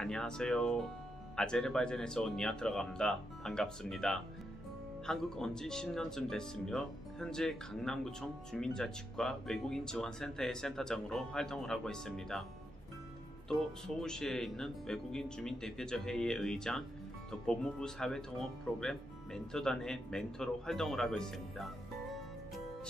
안녕하세요. 아제르바이잔에서 온 니아트라갑니다. 반갑습니다. 한국 온 지 10년쯤 됐으며 현재 강남구청 주민자치과 외국인 지원센터의 센터장으로 활동을 하고 있습니다. 또 서울시에 있는 외국인 주민 대표자 회의의 의장, 또 법무부 사회통합 프로그램 멘토단의 멘토로 활동을 하고 있습니다.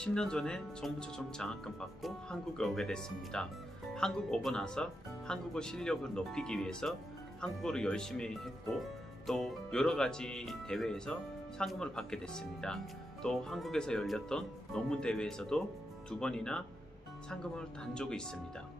10년 전에 정부초청 장학금 받고 한국에 오게 됐습니다. 한국 오고 나서 한국어 실력을 높이기 위해서 한국어를 열심히 했고 또 여러 가지 대회에서 상금을 받게 됐습니다. 또 한국에서 열렸던 논문 대회에서도 두 번이나 상금을 단 적이 있습니다.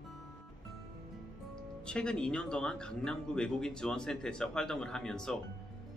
최근 2년 동안 강남구 외국인 지원센터에서 활동을 하면서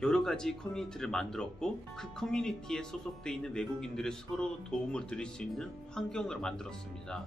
여러 가지 커뮤니티를 만들었고 그 커뮤니티에 소속되어 있는 외국인들이 서로 도움을 드릴 수 있는 환경을 만들었습니다.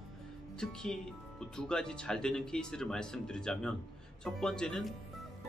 특히 뭐 두 가지 잘 되는 케이스를 말씀드리자면 첫 번째는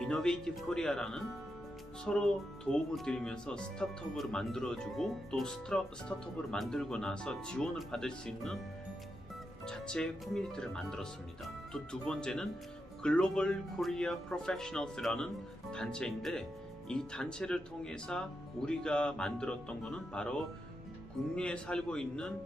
Innovative Korea라는 서로 도움을 드리면서 스타트업을 만들어주고 또 스트라, 스타트업을 만들고 나서 지원을 받을 수 있는 자체 커뮤니티를 만들었습니다. 또 두 번째는 Global Korea Professionals라는 단체인데 이 단체를 통해서 우리가 만들었던 것은 바로 국내에 살고 있는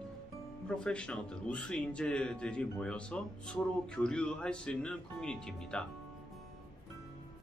프로페셔널들, 우수 인재들이 모여서 서로 교류할 수 있는 커뮤니티입니다.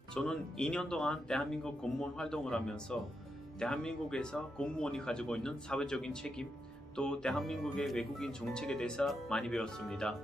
저는 2년 동안 대한민국 공무원 활동을 하면서 대한민국에서 공무원이 가지고 있는 사회적인 책임, 또 대한민국의 외국인 정책에 대해서 많이 배웠습니다.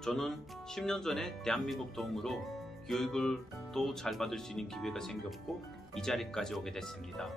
저는 10년 전에 대한민국 도움으로 교육을 또 잘 받을 수 있는 기회가 생겼고 이 자리까지 오게 됐습니다.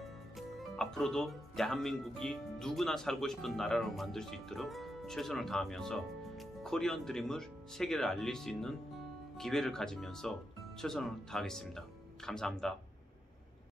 앞으로도 대한민국이 누구나 살고 싶은 나라로 만들 수 있도록 최선을 다하면서 코리안 드림을 세계를 알릴 수 있는 기회를 가지면서 최선을 다하겠습니다. 감사합니다.